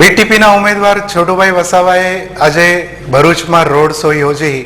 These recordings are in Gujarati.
બીટીપીના ઉમેદવાર છોટુભાઈ વસાવાએ આજે ભરૂચમાં રોડ શો યોજી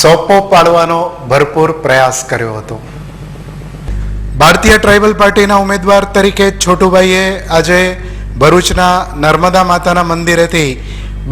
સોપો પાડવાનો ભરપૂર પ્રયાસ કર્યો હતો. ભારતીય ટ્રાઇબલ પાર્ટીના ઉમેદવાર તરીકે છોટુભાઈએ આજે ભરૂચના નર્મદા માતાના મંદિરેથી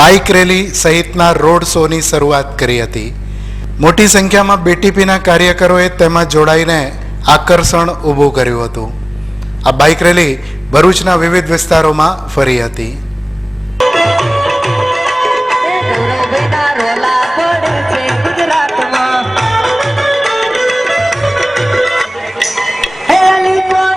બાઇક રેલી સહિતના રોડ શોની શરૂઆત કરી હતી. મોટી સંખ્યામાં બીટીપીના કાર્યકરોએ તેમાં જોડાઈને આકર્ષણ ઊભું કર્યું હતું. આ બાઇક રેલી ભરૂચના વિવિધ વિસ્તારોમાં ફરી હતી.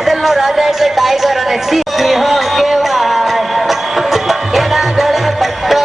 હતો નો રાજા એટલે ટાઈગર અને સિંહ. સિંહ એના ગળે પટ્ટો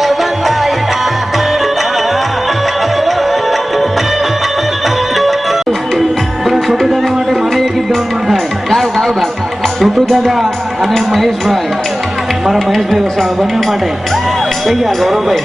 છોટુ દાદા માટે મારે એક ગીત ગાવાનું થાય. ગાવ ગાવ બાપ. છોટુ દાદા અને મહેશભાઈ. મારા મહેશભાઈ વસાવા બંને માટે કઈ ગયા ગૌરવભાઈ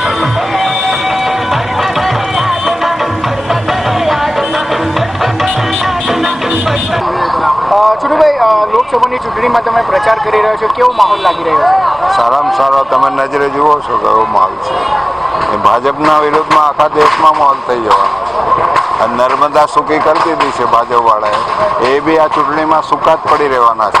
લોકસભાની તમે પ્રચાર કરી રહ્યો છો? કેવો માહોલ લાગી રહ્યો છે? સારામાં સારો તમે નજરે જુઓ છો કેવો માહોલ છે. ભાજપના વિરોધમાં આખા દેશમાં માહોલ થઈ જવાનો નર્મદા સૂકી કરી દીધી છે ભાજપવાળાએ. એ બી આ ચૂંટણીમાં સૂકા જ પડી રહેવાના છે.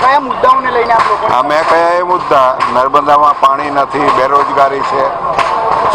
કયા મુદ્દાઓને લઈને અમે કયા એ મુદ્દા? નર્મદામાં પાણી નથી બેરોજગારી છે.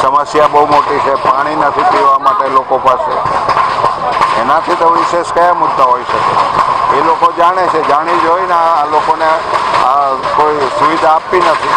સમસ્યા બહુ મોટી છે પાણી નથી પીવા માટે લોકો પાસે. એનાથી તો વિશેષ કયા મુદ્દા હોઈ શકે? એ લોકો જાણે છે જાણી જોઈને આ લોકોને આ કોઈ સુવિધા આપવી નથી.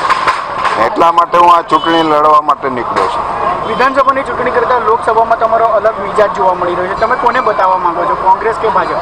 એટલા માટે હું આ ચૂંટણી લડવા માટે નીકળ્યો છું. વિધાનસભાની ચૂંટણી કરતા લોકસભામાં તમારો અલગ મિજાજ જોવા મળી રહ્યો છે. તમે કોને બતાવવા માંગો છો? કોંગ્રેસ કે ભાજપ?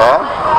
હે?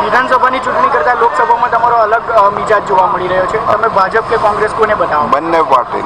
વિધાનસભાની ચૂંટણી કરતા લોકસભામાં તમારો અલગ મિજાજ જોવા મળી રહ્યો છે. તમે ભાજપ કે કોંગ્રેસ કોને બતાવો? બંને પાર્ટી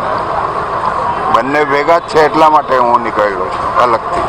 બંને ભેગા જ છે એટલા માટે હું નીકળ્યો છું અલગથી.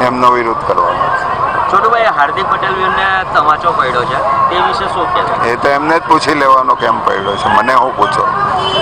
એમનો વિરોધ કરવાનો છોટુભાઈ હાર્દિક પટેલને તમાચો પડ્યો છે. તે વિશે શું એ તો એમને જ પૂછી લેવાનો કેમ પડ્યો છે? મને હું પૂછો?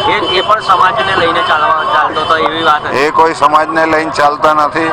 એ એ પણ સમાજને લઈને ચાલવા ચાલતો હતો એવી વાત એ કોઈ સમાજને લઈને ચાલતા નથી.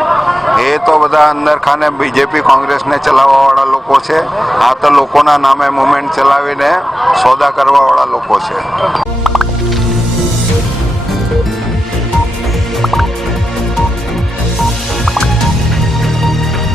એ તો બધા અંદર ખાને બીજેપી કોંગ્રેસને ચલાવવાવાળા લોકો છે. આ તો લોકોના નામે મુવમેન્ટ ચલાવીને સોદા કરવાવાળા લોકો છે.